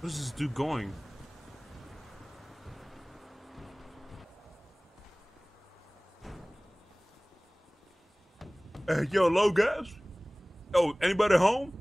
Where's this dude going? Hey, yo, low gas? Yo, anybody home?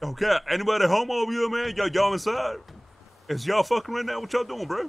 Okay, anybody home over here, man? Y'all, y'all inside? Is y'all fucking right now? What y'all doing, bro?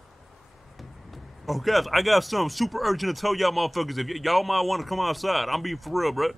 Oh, guys, I got something super urgent to tell y'all motherfuckers. If y'all might want to come outside, I'm being for real, bro.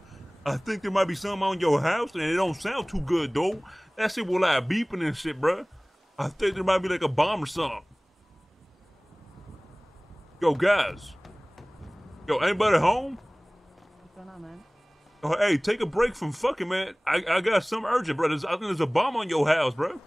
I think there might be something on your house, and it don't sound too good, though. That shit will like beeping and shit, bro. I think there might be like a bomb or something. Yo, guys. Yo, anybody home? What's going on, man? Oh, hey, take a break from fucking, man. I, I got some urgent, bro. There's, I think there's a bomb on your house, bro.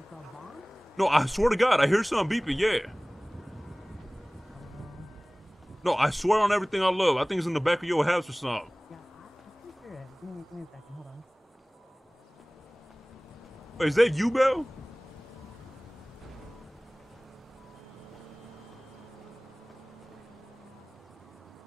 It's a bomb? No, I swear to God, I hear something beeping, yeah. Oh. No, I swear on everything I love. I think it's in the back of your house or something. Yeah, I, I can hear it. Give me, give me a second. Hold on. Wait, is that you, Bell?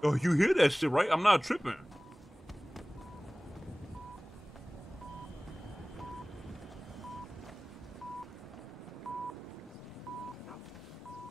Oh, you hear that shit, right? I'm not tripping.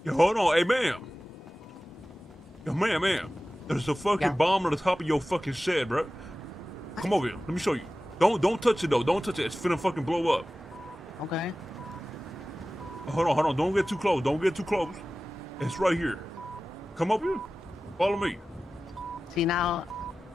Yo, hold on. Hey, ma'am. Yo, ma'am, ma'am. There's a fucking Yeah. bomb on the top of your fucking shed, bro. Come over here. Let me show you. Don't don't touch it though. Don't touch it. It's finna fucking blow up. Okay. Hold on, hold on. Don't get too close. Don't get too close. It's right here. Come up here. Follow me. See now,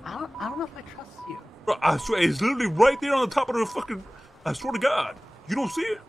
I don't, I don't know if I trust you. Bro, I swear, it's literally right there on the top of the fucking. I swear to God. You don't see it?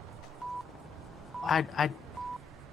I, I,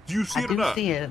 Do you see I it or not? I do see it.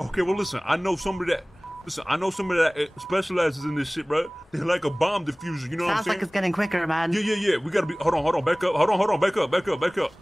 Okay, well, listen. I know somebody that. Listen, I know somebody that uh, specializes in this shit, bro. They're like a bomb diffuser. You know what I'm saying? Sounds saying? like it's getting quicker, man. Yeah, yeah, yeah. We gotta be. Hold on, hold on. Back up. Hold on, hold on. Back up. Back up. Back up.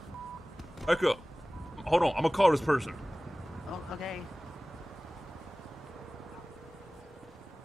Back up. Hold on. I'm gonna call this person. Oh, okay.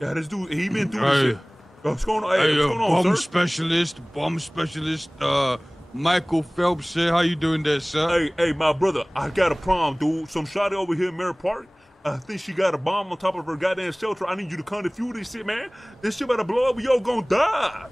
Yeah, this dude. He been through Hey. this shit. What's going on? Hey, Hey, what's uh, going on, bomb sir? specialist, bomb specialist, uh, Michael Phelps here. How you doing there, sir? Hey, hey, my brother, I got a problem, dude. Some shot over here in Mirror Park. I think she got a bomb on top of her goddamn shelter. I need you to come defuse this shit, man. This shit about to blow up. We all gonna die.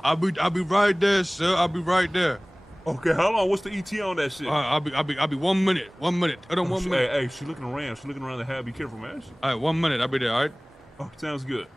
I'll be, I'll be right there, sir. I'll be right there. Okay, how long? What's the ET on that shit? Uh, I'll be, I'll be, I'll be one minute, one minute. Hold on, one hey, minute. hey, she looking around. She looking around the house. Be careful, man. All right, one minute. I'll be there. All right. Oh, sounds good.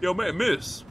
Yo, man, Miss.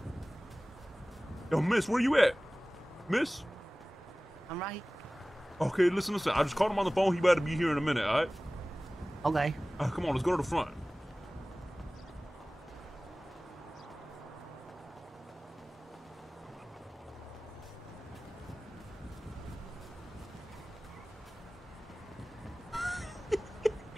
Yo, Miss, where you at? Miss? I'm right. Okay, listen, listen. I just called him on the phone. He better be here in a minute, all right? Okay. Uh, come on, let's go to the front.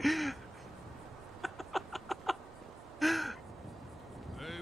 Hey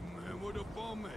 man, where the bomb at?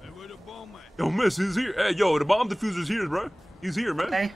Hey, where the bomb at? Yo, Miss, he's here. Hey, yo, the bomb diffuser's here, bro. He's here, man. Okay.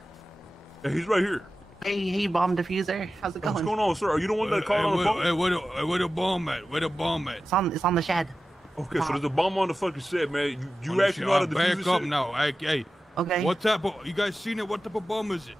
Yeah, he's right here. Hey, hey, bomb diffuser. How's it going? What's going? going on, sir? Are you the one that Hey, called on the where, phone? hey, where the, where the bomb at? Where the bomb at? It's on, it's on the shed. Okay, so uh, there's a bomb on the fucking shed, man. You, you actually shit. know how to All defuse right, Back up shit? now. Hey, hey, Okay. what type of? You guys seen it? What type of bomb is it?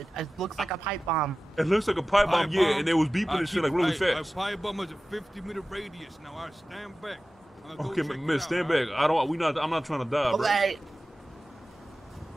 It, it looks like a pipe bomb. It looks like a pipe bomb, Pipe yeah, and it was beeping I and shit like really I- fast. A pipe bomb is a 50 meter radius. Now I stand back. I'm gonna go Okay, check it miss, stand all right? back. I don't. We not. I'm not trying to die, bro. Okay.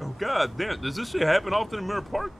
Oh god damn! Does this shit happen often in Mirror Park?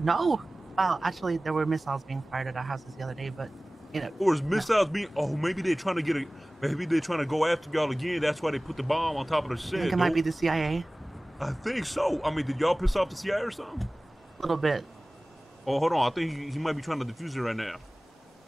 No. Well, actually, there were missiles being fired at our houses the other day, but you know, Or is missiles being? Oh, maybe they're trying to get a. Maybe they're trying to go after y'all again. That's why they put the bomb on top of the I think it might be the CIA. I think so. I mean, did y'all piss off the CIA or something? A little bit. Oh, hold on. I think he, he might be trying to defuse it right now.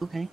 Okay.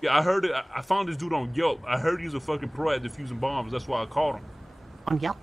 Yeah, I heard it. I, I found this dude on Yelp. I heard he's a fucking pro at defusing bombs. That's why I called him. On Yelp.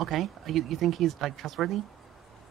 Okay. You, you think he's like trustworthy?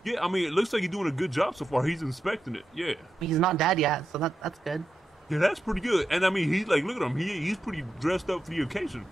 Yeah, I mean, it looks like he's doing a good job so far. He's inspecting it. Yeah. He's not dead yet, so that that's good. Yeah, that's pretty good. And I mean, he's like, look at him. He he's pretty dressed up for the occasion.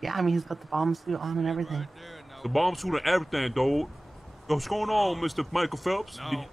Yeah, I mean he's got the bomb suit on and everything. Right there now. The bomb suit and everything, dude. What's going on, Mr. Michael Phelps? Did Now,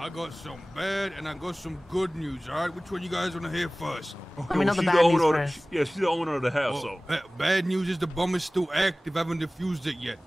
I got some bad and I got some good news. All right, which one you guys want to hear first? okay, Let me know the she's bad news owner of the- first. yeah, she's the owner of the house, Well, so. ba- bad news is the bomb is still active. I haven't defused it yet.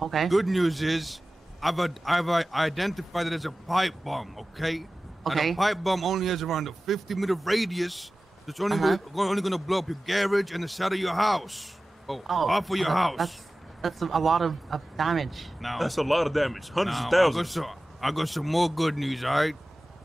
Okay. Good news is I've ad- I've uh, identified it as a pipe bomb. Okay. Okay. And a pipe bomb only has around a 50 meter radius, It's only Uh-huh. go- only gonna blow up your garage and the side of your house. Oh, Oh, half of your that- house. That's that's a lot of, of damage. now, That's a lot of damage. Hundreds now, of thousands. I got, some, I got some more good news. All right,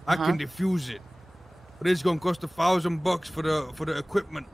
I Uh-huh. can defuse it, but it's gonna cost a thousand bucks for the for the equipment.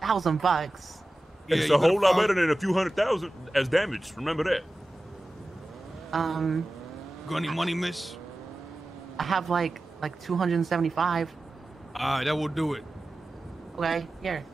Thousand bucks. it's a whole lot thou- better than a few hundred thousand as damage. Remember that. Um, Got any money, miss? I have like like 275. Ah, that will do it. Okay, here.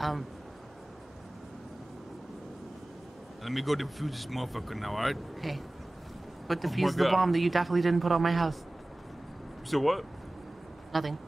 Um, Let me go defuse this motherfucker now. All right. hey. But Oh defuse the God. bomb that you definitely didn't put on my house. So what? Nothing.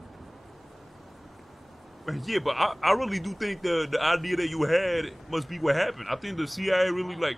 Uh, yeah, but I, I really do think the the idea that you had must be what happened. I think the CIA really like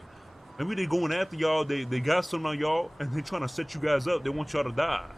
maybe they're going after y'all. They they got something on y'all and they're trying to set you guys up. They want y'all to die.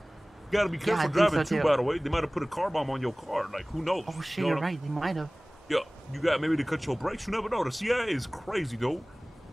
You gotta be careful think driving so, too. By the way, they might have put a car bomb on your car. Like who knows? Oh shit, You know you're right. They might have. Yeah, you got maybe to cut your brakes. You never know. The CIA is crazy, though.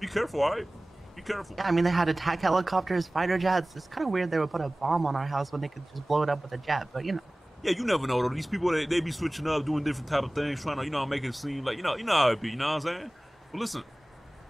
Be careful, all right? Be careful. Yeah, I mean they had attack helicopters, fighter jets. It's kind of weird they would put a bomb on our house when they could just blow it up with a jet. But you know, Yeah, you never know though. These people they, they be switching up, doing different type of things, trying to you know make it seem like you know you know how it be. You know what I'm saying? But listen,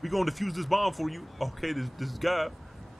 we gonna defuse this bomb for you. Okay, this this guy.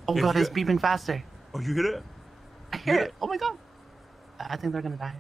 oh god, it's beeping faster. Oh, you hear that? I hear Yeah. it. Oh my god. I think they're gonna die.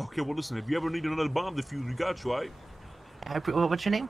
Okay, well listen, if you ever need another bomb defused, we got you, all right? Uh, I pre- what's your name?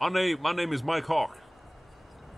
My name my name is Mike Hawk.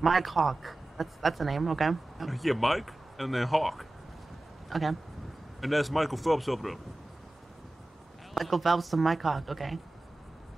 Mike Hawk. That's that's a name. Okay. Yeah, Mike, and then Hawk, Okay. and that's Michael Phelps over there. Michael Phelps and Mike Hawk. Okay.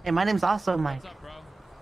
Hey, my name's also Mike.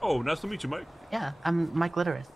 Oh, nice to meet you, Mike. Yeah, I'm Mike Litteris.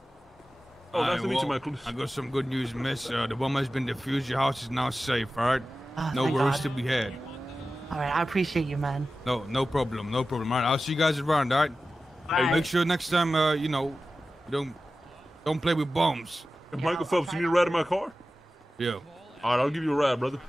Oh, nice Alright, to meet you, well, Michael. I got some good news, miss. Uh, the bomb has been defused. Your house is now safe. All right. Ah, no thank worries God. to be had. All right, I appreciate you, man. No, no problem. No problem. All right. I'll see you guys around. All right. All right. Make sure next time, uh, you know, you don't don't play with bombs. And Yeah, Michael Phelps, try you need a ride in my car? Yeah. All right, I'll give you a ride, brother.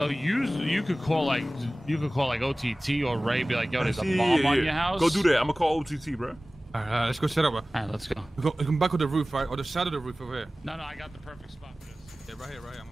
So you you could call like you could call like OTT or Ray, be like, yo, there's a Yeah, bomb yeah, on yeah. your house. Go do that. I'm gonna call OTT, bro. All right. uh, let's go set up. Uh, All right, let's go. go, come back on the roof, right? Or the side of the roof over here. No, no, I got the perfect spot for this. Yeah, right here, right here.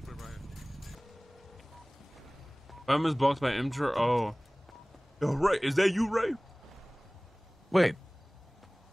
I'm gonna put it right here. I'm is blocked by Imgur. Oh. Yo, Ray, is that you, Ray? Wait.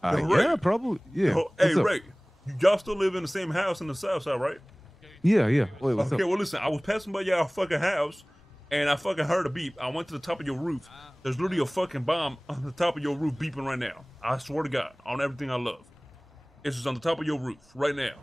Uh, Yo, Ray. yeah, probably. Yeah. Yo, hey, What's up? Ray. You, y'all still live in the same house in the south side, right? Yeah, yeah. Wait, what's okay, up? well, listen, I was passing by y'all fucking house, and I fucking heard a beep. I went to the top of your roof. There's literally a fucking bomb on the top of your roof beeping right now. I swear to God, on everything I love. It's just on the top of your roof right now.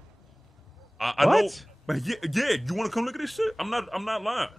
I, I know. What? But yeah, yeah. You want to come look at this shit? I'm not. I'm not lying.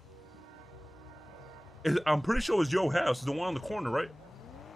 I'm pretty sure it's your house. It's the one on the corner, right?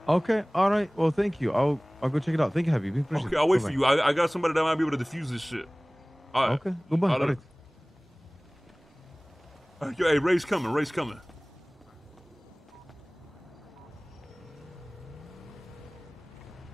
Okay, all right. Well, thank you. I'll I'll go check it out. Thank you, Habib. Appreciate Okay. I'll wait for Bye-bye. you. I, I got somebody that might be able to defuse this shit. All right. Okay, goodbye. All All right. right. Uh, yo, hey, Ray's coming. Ray's coming.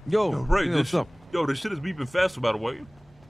Yo, Yo, Ray, this, what's up? yo, this shit is beeping faster, by the way.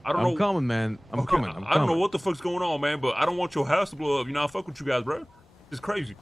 I don't know. I'm coming, man. I'm okay, coming. I'm I don't know what the fuck's going on, man, but I don't want your house to blow up. You know, I fuck with you guys, bro. It's crazy.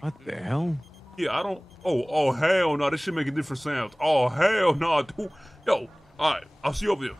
What the hell? Yeah, I don't. Oh, oh, hell no. This shit making different sounds. Oh, hell no, dude. Yo, all right. I'll see you over here.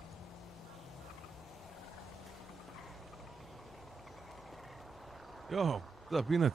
Yo, what's up, Peanut?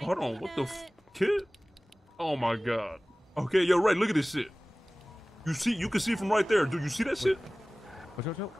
Hold on. What the f- kid? Oh my god. Okay, yo, right, look at this shit. You see, you can see from right there. Do you see that shit? Watch out, watch out.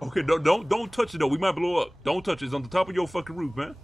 Okay, don't don't don't touch it though. We might blow up. Don't touch it. It's on the top of your fucking roof, man.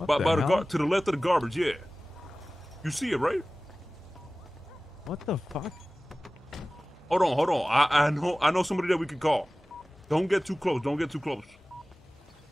What By, the by the hell? gar- to the left of the garbage, yeah. You see it, right? What the fuck? Hold on, hold on. I, I know I know somebody that we can call. Don't get too close. Don't get too close.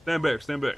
Stand back. Stand back.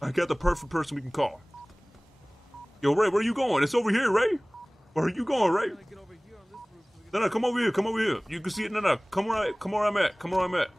I got the perfect person we can call. Yo, Ray, where are you going? It's over here, Ray. Where are you going, Ray? No, no, come over here. Come over here. You can see it. No, no, come where I, come where I'm at. Come where I'm at.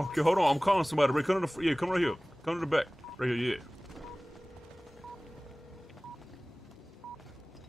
Okay, hold on. I'm calling somebody. Ray, come to the yeah, come right here. Come to the back. Right here, yeah.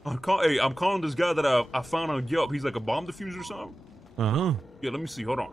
I'm call- hey, I'm calling this guy that I, I found on Yelp. He's like a bomb diffuser or something. Uh huh. Yeah, let me see. Hold on.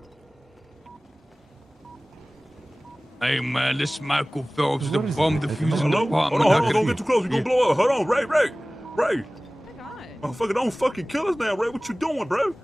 Hey man, this is Michael Phelps, the bomb it? diffusing Hello? Hold on, hold I on, can- don't get too close. You're gonna blow up. Hold on, Ray, Ray, Ray. Oh my god. Motherfucker, don't fucking kill us now, Ray. What you doing, bro?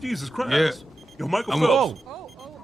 Jesus Christ. Yeah. Yo, Michael I'm- Phelps.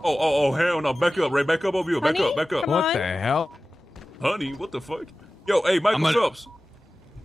Oh, oh, oh. Hell no. Back up, Ray. Back up over here. Back Honey, up, back up. What on. the hell? Honey, what the fuck? Yo, hey, Michael I'm a- Phelps.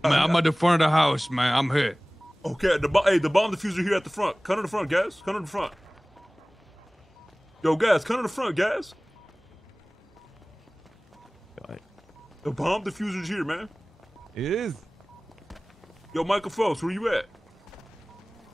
Man, I'm at the front of the house, man. I'm here. Okay, the bo- hey, the bomb diffuser here at the front. Come to the front, guys. Come to the front. Yo, guys, come to the front, guys. God, The bomb diffuser's here, man. It is. Yo, Michael Phelps, where you at?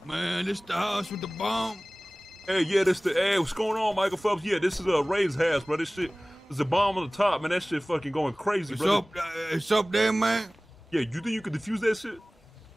Man, this the house with the bomb. Hey, yeah, this the hey, what's going on, Michael Phelps? Yeah, this is a uh, Ray's house, bro. This shit, there's a bomb on the top, man. That shit fucking going crazy, It's bro. up, uh, it's up there, man. Yeah, you think you can defuse that shit?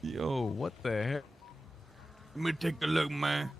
Yo, what the heck? Let me take a look, man.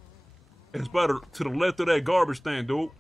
It's about to, to the left of that garbage stand, dude.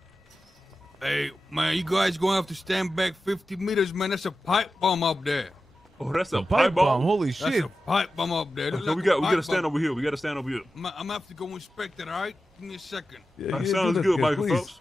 Hey, man, you guys gonna have to stand back 50 meters, man. That's a pipe bomb up there. Oh, that's a A pipe bomb. Holy That's shit. a pipe bomb up there. Look So we got we gotta stand bomb. over here. We gotta stand over here. I'm, I'm gonna have to go inspect it, all right? Give me a second. Yeah, That yeah, do sounds that, good, guys, Michael please. Phelps.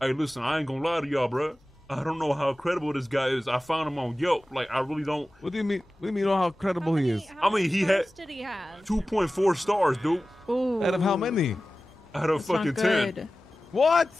Hey, listen, I ain't gonna lie to y'all, bro. I don't know how credible this guy is. I found him on Yelp. Like, I really don't. What do you mean? What do you mean? You know how credible How he is? how I mean, he had did he have? 2.4 stars, dude. Ooh. Out of how many? Out of That's not fucking 10. What?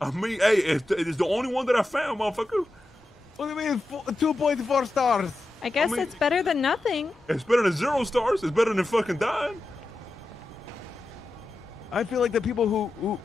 I mean, hey, it's, it's the only one that I found, motherfucker. What do you mean? 2.4 stars. I guess mean- it's better than nothing. It's better than zero stars. It's better than fucking dying. I feel like the people who who,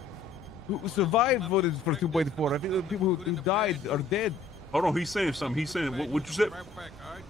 who survived voted for 2.4. I feel like the people who, who died are dead. Hold on, he's saying something. He's saying, what, what you say? Right back, all right?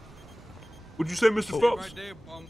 What you say, Mr. Right Phelps? there, bum.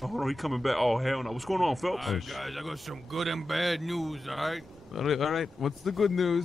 Oh, hold on, he coming back. Oh, hell no. What's going on, Phelps? All right, guys, I got some good and bad news, all right? All right, all right. What's the good news?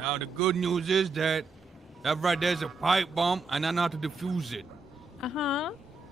Now, the good news is that that right there's a pipe bomb, and I know how to defuse it. Uh huh.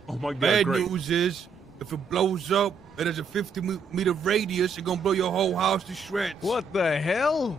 Oh, my God, Bad great. news is, if it blows up, it has a 50-meter radius, it's gonna blow your whole house to shreds. What the hell?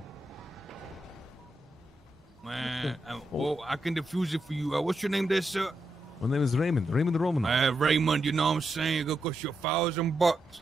Man, uh, well, I can defuse it for you. Uh, what's your name there, sir? My name is Raymond. Raymond Roman. Uh, Raymond, you know what I'm saying? It's gonna cost you a thousand bucks.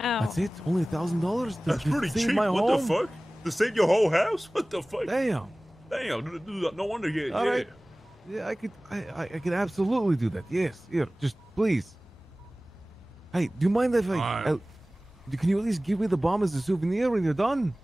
Oh. That's it? Only a thousand dollars? That's pretty save cheap. My What home? the fuck? To save your whole house? What the fuck? Damn. Damn, dude, dude, no wonder. Yeah, All yeah. right. Yeah, I could. I, I, I could absolutely do that. Yes. Here, just please. Hey, do you mind if I? Alright. I- can you at least give me the bomb as a souvenir when you're done?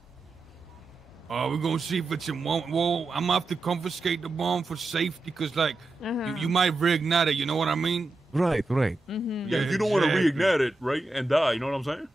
Uh, we're gonna see if it's in one. Well, I'm gonna have to confiscate the bomb for safety, because, like, Uh-huh. you, you might reignite it, you know what I mean? Right. Right. Mm-hmm. Yeah, if you don't want to reignite it, right, and die. You know what I'm saying?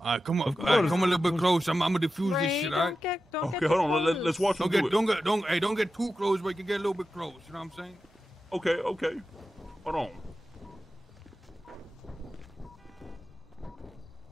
All right, come on, Of all right, course. come a little bit close. I'm, I'm gonna defuse this shit, all right? get, Okay, get hold on. let, let's watch him Don't do get, it. don't get, don't, hey, don't get too close, but you can get a little bit close. You know what I'm saying? Okay, okay. Hold on.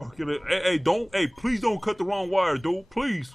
Okay, let- hey, hey, don't, hey, please don't cut the wrong wire, dude. Please.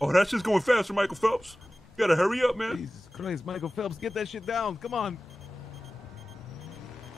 Oh, that's just going faster, Michael Phelps. You gotta hurry up, man. Jesus Christ, Michael Phelps, get that shit down. Come on.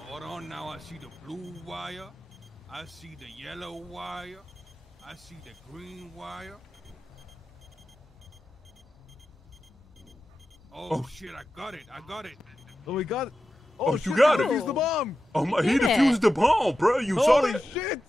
Hold on now. I see the blue wire. I see the yellow wire. I see the green wire. Oh, Oh. shit! I got it. I got it. Oh, we got it. Oh, Oh, you got we it. defused the bomb. Oh my, he did defused the bomb, bro. You saw Holy that? shit.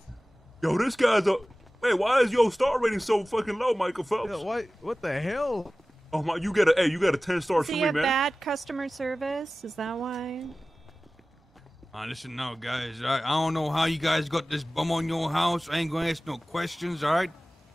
Yo, this guy's a. Wait, why is your star rating so fucking low, Michael Phelps? Yeah, why? What the hell? Oh my, you got a, hey, you got a ten stars So for you me, man. bad customer service? Is that why? Uh, listen now, guys. all right? I don't know how you guys got this bum on your house. I ain't gonna ask no questions, all right?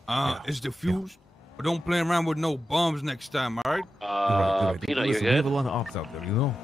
Uh, it's diffused. But don't play around with no bombs next time, all right? You're right, you're Uh, right. Peanut, Listen, you're We have a lot of ops out there, you know.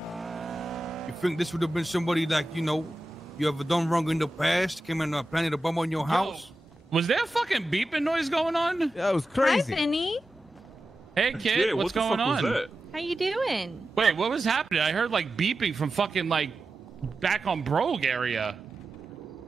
You think this would have been somebody like, you know, you ever done wrong in the past, came and uh, planted a bomb on your house? Was there a fucking beeping noise going on? Yeah, it was Hi, crazy. Vinny. Hey kid, Yeah, what's what going on? How you doing? Wait, what was happening? I heard like beeping from fucking like back on Brogue area.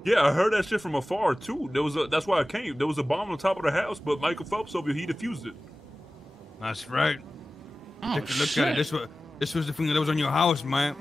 Yeah, I heard that shit from afar too. There was a, that's why I came. There was a bomb on top of the house, but Michael Phelps over here, he defused it. That's right. Oh Take a look shit! at it. This was, this was the thing that was on your house, man.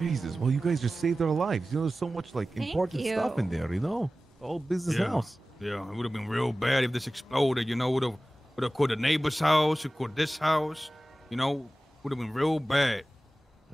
Jesus, well, you guys just saved our lives. You know, there's so much like Thank important stuff in there. You know, all business Yeah. house. Yeah, it would have been real bad if this exploded. You know, would have would have caught the neighbor's house, it caught this house. You know, would have been real bad. It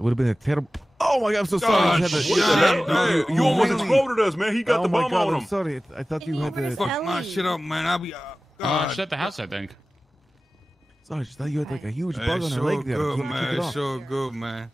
would have been a terrible. Oh my god, I'm so sorry. God, I had to- shit. What the hell? Yeah, Hey, you almost really- exploded us, man. He got oh the my bomb god, on I'm him. sorry. I thought you had to. Fuck my Ellie. shit up, man. I'll be. Uh, Uh, shut the house, I think. Sorry, I just thought you had like a huge Hey, bug on so her leg there. good, Couldn't man. it off. So good, man.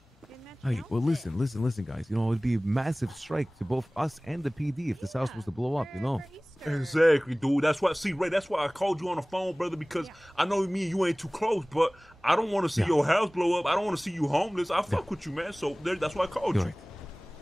Hey, well, listen, listen, listen, guys. You know, it'd be a massive strike to both us and the PD if this house was to blow up. You know. Exactly, dude. That's why. See, Ray. That's why I called you on the phone, brother, because I know me and you ain't too close, but I don't want to see Yeah. your house blow up. I don't want to see you homeless. I fuck with you, man. So there, that's why I called You're you.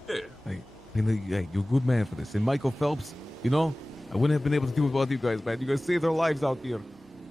right. Yeah. Hey, you know, hey, you're a good man for this. And Michael Phelps, you know, I wouldn't have been able to do it without you guys, man. You guys saved our lives out here.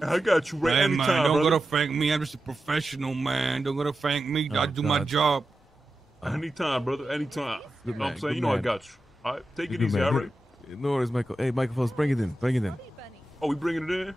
I got you, Ray. Hey, Anytime, man, don't brother. gotta thank me. I'm just a professional, man. Don't gotta thank me. Oh, I Oh, do my God. job. Anytime, brother. Anytime. Good you know what I'm saying? good You know I got you. All right, take it Good easy, man. all Good- right? No worries, Michael. Hey, Michael Phelps, bring it in. Bring it in. Oh, we bringing it in?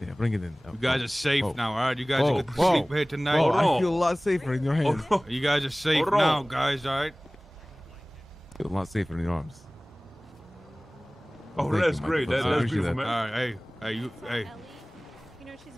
Yeah, bring it in. You guys are safe Whoa. now, all right? You guys Whoa, are good to whoa. sleep here tonight. Oh, I feel a lot safer in your hands. Oh, You guys are safe Hold now, guys, all right? feel a lot safer in your arms. oh Thank that's you, great. That, that's appreciate beautiful, that. man. All right, hey, hey, you, hey.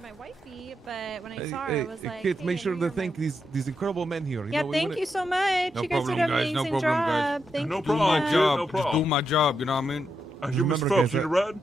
You know, she's my wifey, but when I Hey, saw her, hey, I was like, kids, hey, make sure know to thank my- these these incredible men here. You Yeah, know, thank wouldn't- you so much. No you guys problem, did an guys. No amazing problem, guys. job. Thank No you Do so problem, my much. job. No Just do my job, you know what I mean? Uh, you, Mr. Remember, Phelps, guys, you the red?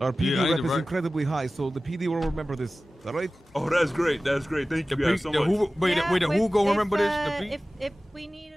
Our PD Yeah, rep is write- incredibly high, so the PD will remember this. All right? Oh, that's great. That's great. Thank you guys pe- so the much. who, wait, Yeah, wait, the who gonna remember this? uh, The pe- if if we need